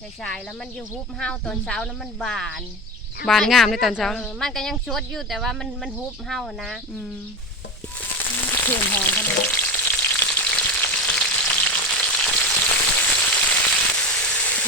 สายๆแล้วมันอยู่ฮุบห้าวตอนเช้าแล้วมันบานบานงามในตอนเช้าเออมันก็ยังชดอยู่แต่ว่ามันมันฮุบห้าวนะอืมเขียนหอมกันเลย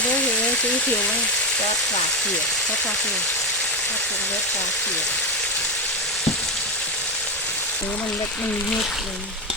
เรื่องเหยสีเขียวไว้ซอสปลาเขียวซอสปลาเขียวซอสปรุงรสปลาเขียวโอ้มันเล็กมันนิดเลย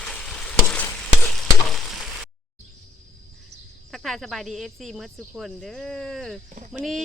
ทักทายสบายดี FC เมื่อสุกคนเด้อมื้อนี้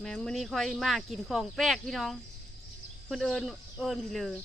แม่มื้อนี้ค่อยมากินของแปลกพี่น้องเพิ่นเอิ้นเอิ้นพี่เลย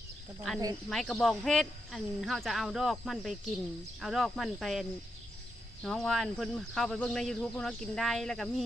อันไม้กระบองเพชรอันเฮาจะเอาดอกมันไปกิน เอาดอกมันไปอันน้องว่าอันเพิ่นเข้าไปเบิ่งใน YouTube เพิ่นว่ากินได้แล้วก็มี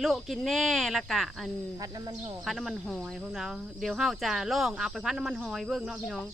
โลกินแน่แล้วก็อันพัดน้ำมันหอมพัดน้ำมันหอยพวกเราเดี๋ยวเฮาจะลองเอาไปพัดน้ำมันหอยเบิ่งเนาะพี่น้อง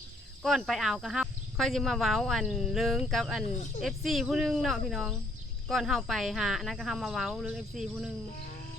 ก่อนไปเอาก็เฮา ค่อยสิมาเว้าอันเลิงกับอัน FC ผู้หนึงเนาะพี่น้อง ก่อนเฮาไปหาอันนั้นก็เฮามาเว้าเรื่อง FC ผู้หนึง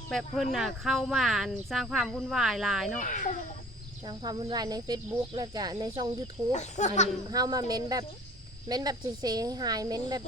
แบบเพิ่นน่ะเข้ามาอันสร้างความวุ่นวายหลายเนาะจังความวุ่นวายใน Facebook แล้วก็ในช่อง YouTube อันเฮามาเม้นแบบเม้นแบบเซๆหายเม้นแบบ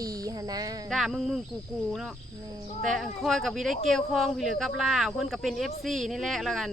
ดีๆฮะนะด่ามึงมึงกูกูเนาะ แม่แต่อันคอยกับวีได้เกลคองพี่เหลือกับล่าวเพิ่นก็เป็น FC นี่แหละแล้วกัน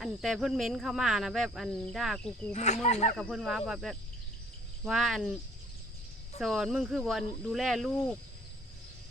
อันแต่เพิ่นเม้นเข้ามานะแบบอันด่ากูกูมึงมึงแล้วก็เพิ่นว่าว่าแบบ ว่าอันสอนมึงคือว่าอันดูแลลูก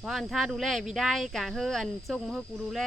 ว่าอันถ้าดูแลบิได้กะเฮออันส่งมาให้กูดูแล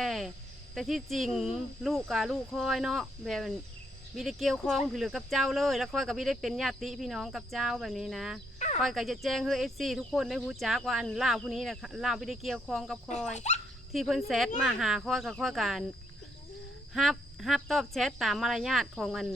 แต่ที่จริงลูกกะลูกคอยเนาะแบบอันบิได้เกี่ยวข้องพี่เหลือกับเจ้าเลย แล้วคอยกับบิได้เป็นญาติพี่น้องกับเจ้าแบบนี้นะคอยก็จะแจ้งเฮอเอฟซีทุกคนได้รู้จักว่าอันล่าวผู้นี้นะล่าวบิได้เกี่ยวข้องกับคอย ที่เพิ่นแซดมาหาคอยกับคอยกันฮับฮับตอบแชทตามมารยาทของอัน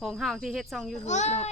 ของเฮาที่เฮ็ดช่อง YouTube เนาะ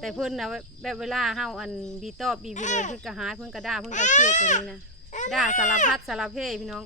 แต่เพิ่นนะแบบเวลาเฮาอันบีตอบบีพีเลยเพิ่นก็หายเพิ่นก็ด่าเพิ่นก็เครียดตัวนี้นะด่าสารพัดสารเพพี่น้อง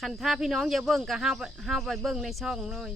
คันถ้าพี่น้องอย่าเบิ่งก็เฮาไปเฮาไปเบิ่งในช่องเลย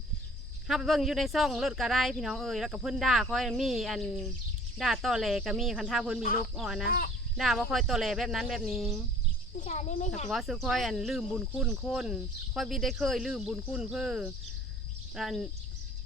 เฮาไปเบิ่งอยู่ในช่องรถก็ได้พี่น้องเอ้ยแล้วก็เพิ่นด่าคอยมีอันด่าต่อแหลก็มีคันถ้าเพิ่นมีรูปอ่อนนะด่าว่าคอยต่อแหลแบบนั้นแบบนี้แล้วก็ว่าซื้อคอยอันลืมบุญคุณคนคอยบีได้เคยลืมบุญคุณเพื่ออัน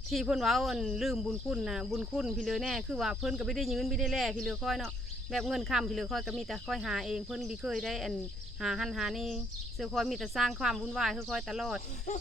ที่เพิ่นเว้าอันลืมบุญคุณนะบุญคุณพี่เลยแน่คือว่าเพิ่นก็ไม่ได้ยืนไม่ได้แลพี่เลยค่อยเนาะแบบเงินคำพี่เลยค่อยก็มีแต่ค่อยหาเองเพิ่นบ่เคยได้อันหาหันหานี่เสือค่อยมีแต่สร้างความวุ่นวายคือค่อยตลอด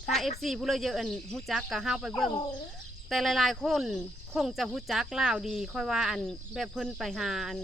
ถ้า FC ผู้เลยเยอะอันฮู้จักก็เฮาไปเบิ่งแต่หลายๆคนคงจะฮู้จักลาวดี ค่อยว่าอันแบบเพิ่นไปหาอัน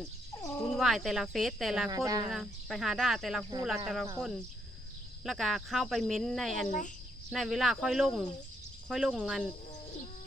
วุ่นวายแต่ละเฟซแต่ละคนนี่นะไปหาด่าแต่ละคู่ละแต่ละคน แล้วก็เข้าไปเม้นในอันในเวลาค่อยลง ค่อยลงอัน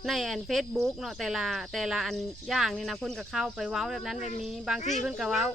ในอันเฟซบุ๊กเนาะแต่ละแต่ละอันอย่างนี่นะเพิ่นก็เข้าไปเว้าแบบนั้นแบบนี้ บางที่เพิ่นก็เว้า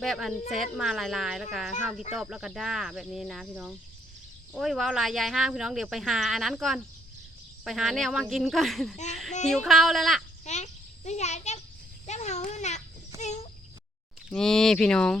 แบบอันแซดมาหลายๆ แล้วก็ห้ามพี่ตอบแล้วก็ด่าแบบนี้นะพี่น้อง โอ้ยเว้าหลายยายห้างพี่น้องเดี๋ยวไปหาอันนั้นก่อน ไปหาแนวมากินก่อน หิวข้าวแล้วล่ะ ไม่ใช่จะจะเผาหนักซิงนี่พี่น้อง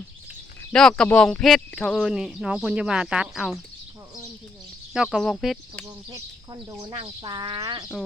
ดอกกระบองเพชรเขาเอิ้นนี่น้องเพุ่นจะมาตัดเอา อกกระบองเพชรกระบองเพชรคอนโดนางฟ้าโอ้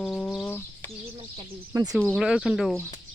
ชีวิตมันจะดี มันสูงแล้วเออคอนโด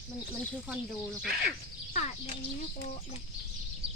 มันมันคือคอนโดแล้วก็ตัดเลยนะโคเลย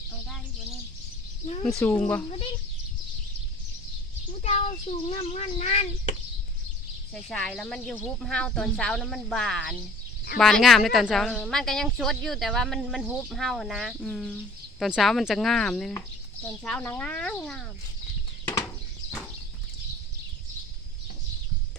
เอาได้อยู่นี่มันสูงบ่ก็ได้มูเจ้าสูงงามงันนั่นสายๆแล้วมันอยู่ฮุบห้าวตอนเช้าแล้วมันบานบานงามในตอนเช้าเออมันก็ยังชดอยู่แต่ว่ามันมันฮุบห้าวนะอืมตอนเช้ามันจะงามเลยนะ ตอนเช้านะงามงาม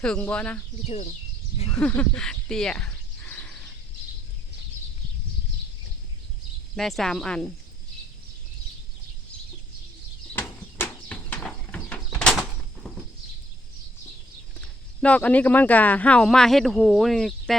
ถึงบ่นะพี่ถึง เตี้ยได้สามอัน ดอกอันนี้ก็มันก็เห่ามาเฮ็ดโหนี่แต่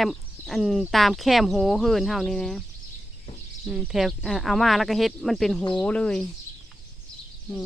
อันตามแคมโหเฮินเห่านี่นะอืมแถวอ่าเอามาแล้วก็เฮ็ดมันเป็นโหเลยนี่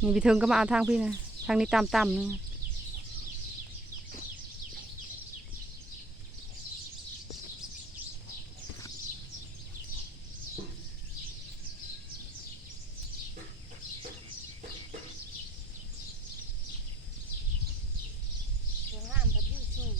นี่พี่เทิงก็มาเอาทางพี่นะทางนี้ตามต่ำๆนะ สวยงามพัดยืดสูง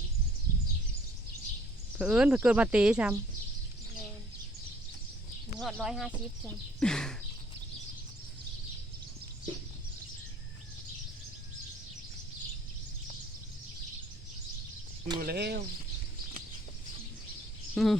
เพื่อนเพื่อเกิดมาเตะช้แม่นหอดร้อยห้าสิบจ้ะอยู่แล้วำอืม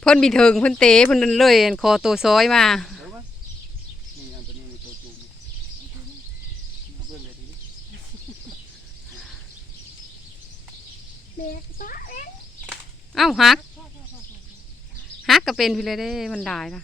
เพิ่นบีเทิงเพิ่นเตะเพิ่นเลยคอตัวซอยมาเอาวะตัวนี้มีตัวจูงเอาเพื่อนเลยทีนี้เด็กป้าเล่นเอ้าฮักฮักก็เป็นพี่เลยได้มันได้นะ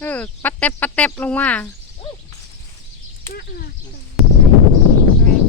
เออปัดแตบปัดแตบลงมา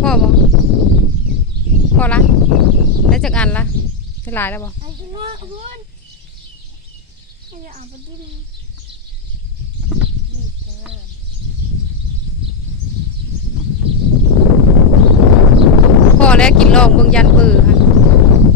พ่อบอกพ่อละได้จากอันละได้หลายแล้วบอก ไอ้คุณคุณให้เราเอาไปกิน นี่จ้า พ่อ แล้วกินลองเบิ่งยันปือค่ะ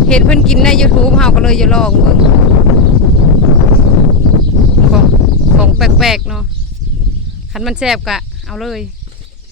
เห็นเพิ่นกินใน YouTube เฮาก็เลยจะลองเบิ่งของของแปลกๆเนาะคันมันแซ่บกะ เอาเลย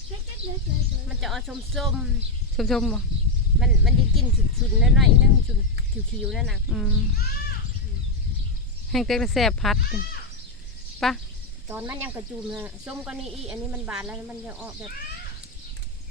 เล็กๆเลยเลยเลยมันจะเอาส้มส้มชมๆบ่ๆมันมันได้กลินสุดๆน้อยๆนึงสุดคิวๆนั่นน่ะอืมแห้งเต็กแล้วแซ่บพัดกันปะตอนมันยังกระจุมน่ะส้มก็นี่อีอันนี้มันบานแล้วมันจะออกแบบ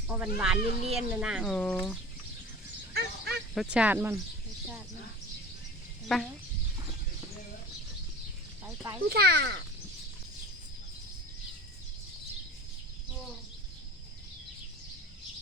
ออกหวานๆเลี่ยนๆน่ะนะโอ้ รสชาติมันรสชาติมันไปไปไปคุณค่ะ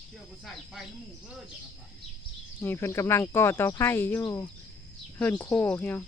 เที่ยวก็ใส่ไฟน้ำหมูกเลยจะเอาไปนี่เพิ่นกำลังก่อต่อไผ่อยู่เฮิรนโคพี่น้อง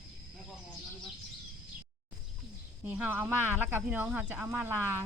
นี่เฮาเอามาแล้วกับพี่น้องเฮาจะเอามาล้าง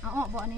เอาออกบ่อัน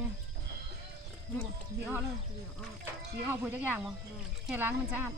นี้นะดูดีออกเลยเดี๋ยวออกดีออกพูดจักอย่างบ่แค่ล้างให้มันสะอาด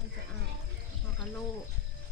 มันจะอายพอกะโล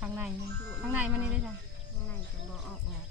ข้างในมันข้างในมันนี่ได้จ้ะข้างในจะบ่ออกออก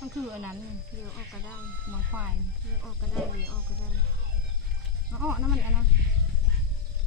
มันคืออันนั้นนี่เดี๋ยวออกก็ได้มังควายเดี๋ยวออกก็ได้เดี๋ยวออกก็ได้เอาออกนะมันอันนั้น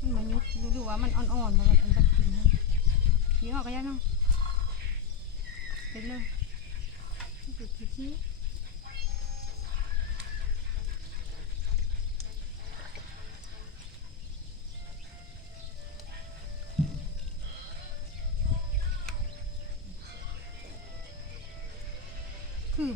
มันมายุบดูดูว่ามันอ่อนๆมันอันตะกินนะดีออกก็ยังเนาะเป็นเลยคือขี้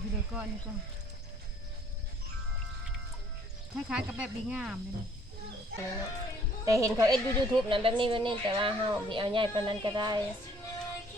พี่เด็กก็อันนี้ก็คล้ายๆกับแบบดีงามเลยนะแต่เห็นเขาเอ็ดยูทูบนั้นแบบนี้แบบนี้แต่ว่าเฮาสิเอาใหญ่ปานนั้นก็ได้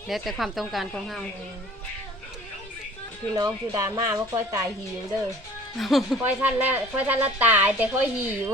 แล้วแต่ความต้องการของเราพี่น้องคือดราม่าว่าค่อยตายหิวเด้อ ค่อยท่านแล้วค่อยท่านละตายแต่ค่อยหิว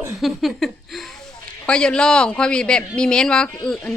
ค่อยเยอะลองค่อยมีแบบมีเม้นว่าเอออัน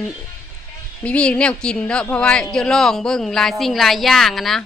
มีมีแนวกินเนาะเพราะว่าเยอะลองเบิ่งหลายสิ่งหลายอย่างอะนะ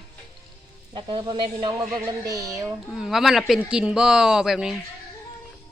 แล้วก็พ่อแม่พี่น้องมาเบิ่งน้ำเดียวอืมว่ามันละเป็นกินบ่แบบนี้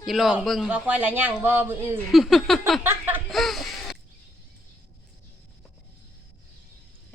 อย่าลองเบิ่ง ว่าค่อยละย่างบ่มืออื่น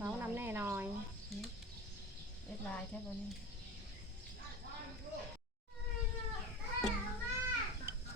น้องน้ำแน่น้อยเอ็ดลายแค่บ่นี้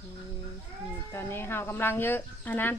อืมอืมตอนนี้เฮากำลังเยอะอันนั้น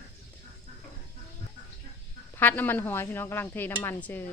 พัดน้ำมันหอยพี่น้องกำลังเทน้ำมันซื้อ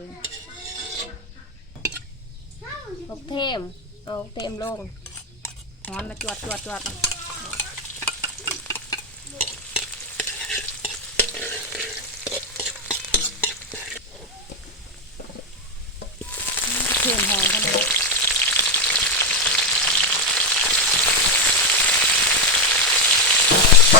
พกเทมเอาเทมลงหอนมาจวดจวดจวดเอาเทียมหอนกันเลย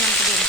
มันกระเด็น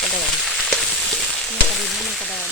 กระโดด มันกระเด็นมันกระดอน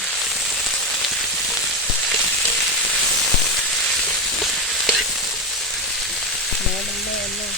เนื้อมันแน่นเลย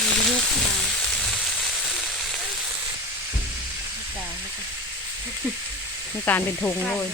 มีลูกมา จางแล้วก็ น้ำตาลเป็นถุงเลย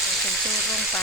ใส่ผงชูรสลงไป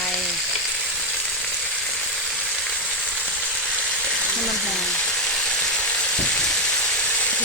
ให้มันหอม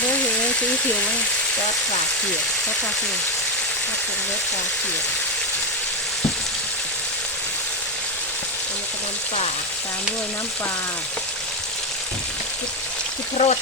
เดี๋ยวเห็นสีเขียวไว้ซอสฝาเขียวก็ปลาเขียวซอสปรุงรสฝาเขียวอันนี้ก็น้ำ ปลาตามด้วยน้ำปลาพริกรส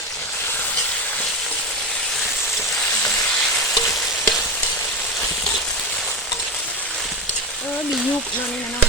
เออมียุบเนาะนี่นะเนาะ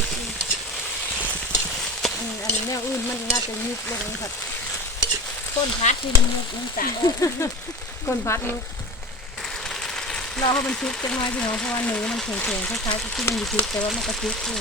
อืมอันอันแนวอื่นมันน่าจะยุบลงครับต้นพัดที่มันมุกน้ำตาลออกก้นพัดยุบเราให้มันชุบจังเลยพี่น้องเพราะว่าเนื้อมันแข็งๆคล้ายๆกับที่มันมีชุบแต่ว่ามันกระชุบอยู่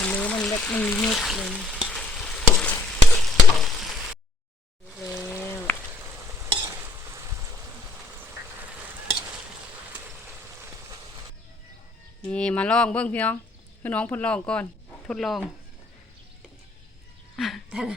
อันนี้มันเล็กมันยุบเลยแล้วนี่มาลองเบิ่งพี่น้องคือน้องทดลองก่อน ทดลองแต่ละ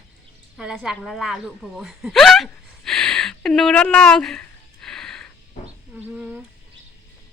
แต่ละสั่งละลาลูกผมเป็นหนูทดลองอื้อหือ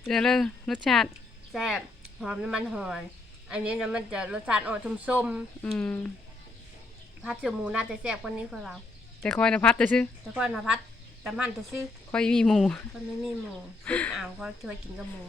เดี๋ยวเลยรสชาติแซ่บหอมน้ำมันหอย อันนี้นะมันจะรสชาติออกส้มอืมๆพัดเชือหมูน่าจะแซ่บกว่านี้ของเรา แต่คอยนะพัดแต่ซื้อแต่ก่อนนะพัดแต่มันจะซื้อคอยมีหมู มันไม่มีหมูซื้อเอาก็ช่วยกินกับหมู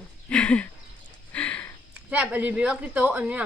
แซ่บอรีวิวกิโตะอันเนี้ย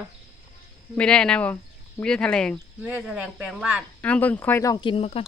ไม่ได้นะบ่ไม่ได้แถลงไม่ได้แสดงแปลงวาดอ้าวเบิ่งคอยลองกินมาก่อน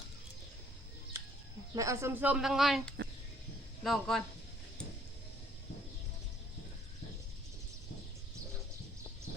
ไม่เอาส้มๆตั้งไงลองก่อน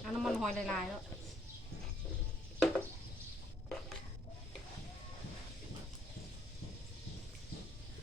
เอาน้ำมันหอยลายๆแล้ว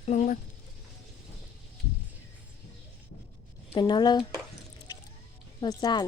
มึงมึงเป็นเนาเลยรสชาติ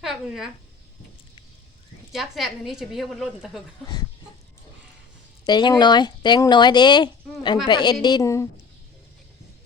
แซ่บเลยนะจักแซ่บในนี้จะมีให้มันล่นตะเหิกแต่ยังน้อย แต่ยังน้อยเด้อืมอันไปมามาเอ็ดดิน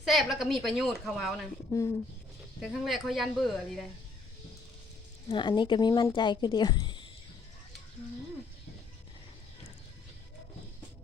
แซ่บแล้วก็มีประโยชน์เขาเอานะอืมแต่ครั้งแรกเขายันเบื่ออะไรได้ อะอันนี้ก็มีมั่นใจคือเดียว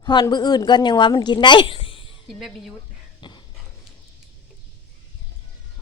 หอนบืออื่นก่อนยังว่ามันกินได้ กินแบบบิยุทธ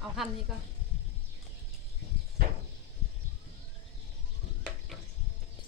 เอาคำนี้ก่อน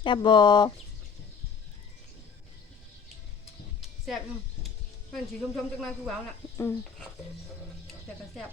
แซ่บบอแซ่บอยู่เพื่อนสีชมๆจักหน้อยคือว้าวน่ะอืมแซ่บก็แซ่บ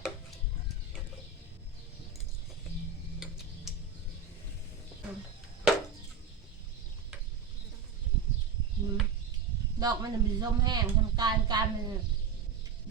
ดอกมันจะเป็นส้มแห้งทำการการมัน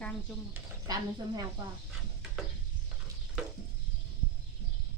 กลางจุ่มการมันส้มแห้งกว่า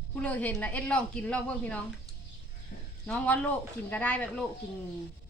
ผู้เลยเห็นนะเอ็ดลองกินลองเบิ่งพี่น้อง น้องว่าโลกกินก็ได้แบบโลกกิน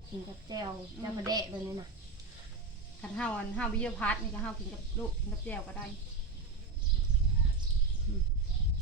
กินกับแจ่วแจ่วกระเดะแบบนี้นะขันห้าวันห้าวิเยอะพัดนี่ก็ห้ากินกับโลกกินกับแจ่วก็ได้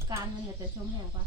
การมันจะเป็นส้มแห้งกว่า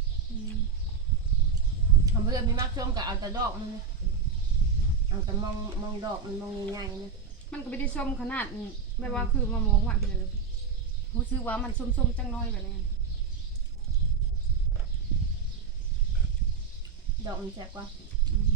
ทำเพื่อมีมากส้มกับเอาแต่ดอกมันนะ เอาแต่มองมองดอกมันมองใหญ่ๆนะมันก็ไม่ได้ส้มขนาดนี้ไม่ว่าคือมะม่วงหวานไปเลยรู้สึกว่ามันส้มๆจังน้อยแบบนี้ดอกมันแซ่บกว่าอืม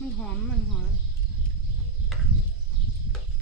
มันหอมมันหอม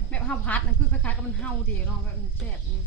แบบห้าพัดนั่นคือคล้ายๆกับมันเห่าเดียวเนาะแบบมันแซ่บเนี่ย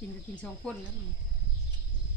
กินก็กินสองคนแล้วมัน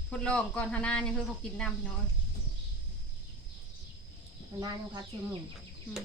ทดลองก่อนฮานายังคือเขากินน้ำพี่น้อยมันน่ายังพัดเชื่อหมูอืม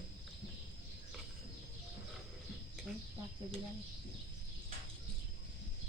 เอ๊ะพัดเชื่อดีได้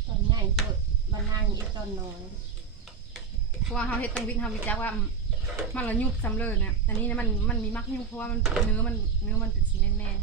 ตอนใหญ่สุดบรรณาอีกตอนน้อยเพราะว่าเขาเฮ็ดตังวิทย์เขาวิจักว่ามันละยุบซ้ำเลยเนี่ยอันนี้เนี่ยมันมันมีมักยุบเพราะว่ามันเนื้อมันเนื้อมันเป็นสีแน่น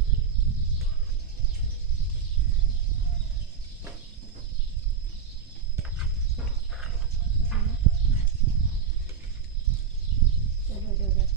เดี๋ยวเดี๋ยวเดี๋ยว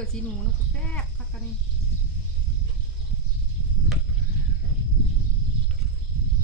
ๆเสือสีหมูนะแซ่บคักกันนี่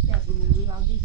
แซ่บดีเราดี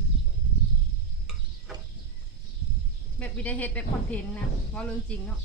แบบวิด้เฮ็ดแบบคอนเทนต์นะว่าเรื่องจริงเนาะ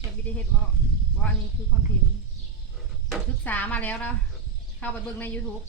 แบบวิด้เฮ็ดว่าว่าอันนี้คือคอนเทนต์ศึกษามาแล้วนะเข้าไปเบิ่งใน YouTube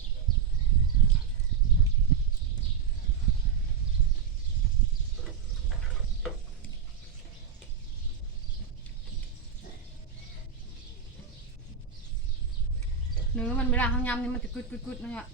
เนื้อมันเวลาเขายำนี่มันจะกึดกึดกึดนะฮะ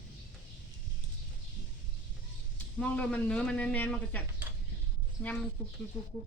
มองดูมันเนื้อมันแน่นๆมันก็จะยำมันกรุบกรุบกรุบ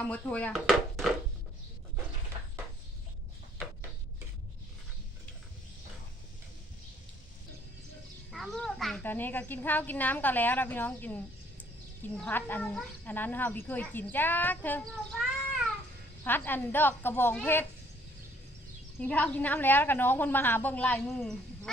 เอาหมดถ้วยอ่ตอนนี้ก็กินข้าวกินน้ำก็แล้วนะพี่น้องกินกินพัดอันอันนั้นเราพี่เคยกินจ้าเธอพัดอันดอกกระบองเพชรกินข้าวกินน้ำแล้วกับน้องคนมาหาเบิ้งลายมือเ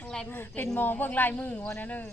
บิ้งลายมือเป็นหมอเบิ้งลายมือวันนั้นเลย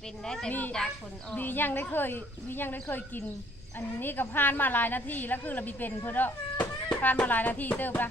เป็นได้แต่จากคนดียังได้เคยดียังได้เคยกิน อันนี้ก็ผ่านมาหลายนาทีแล้วคือระบีเป็นเพื่อเด้อผ่านมาหลายนาทีเติบละ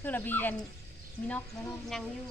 คือระบีอันมีนอกแล้วเนาะยังอยู่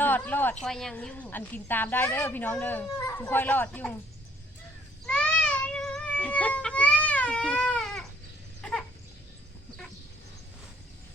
รอดรอด คอยยังอยู่อันกินตามได้เด้อพี่น้องเด้อทุกค่อยรอดอยู่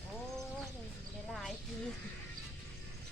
โอ้ยได้หลายที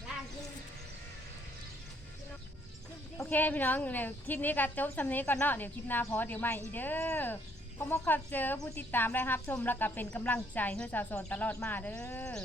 ล่างขึ้น โอ เคพี่น้องเดี๋ยวคลิปนี้ก็จบสำนี้ก่อนเนาะเดี๋ยวคลิปหน้าพอเดี๋ยวใหม่อีเด้อขอบคุณครับเจอผู้ติดตามและรับชมแล้วก็เป็นกำลังใจให้สาวสอนตลอดมาเด้อ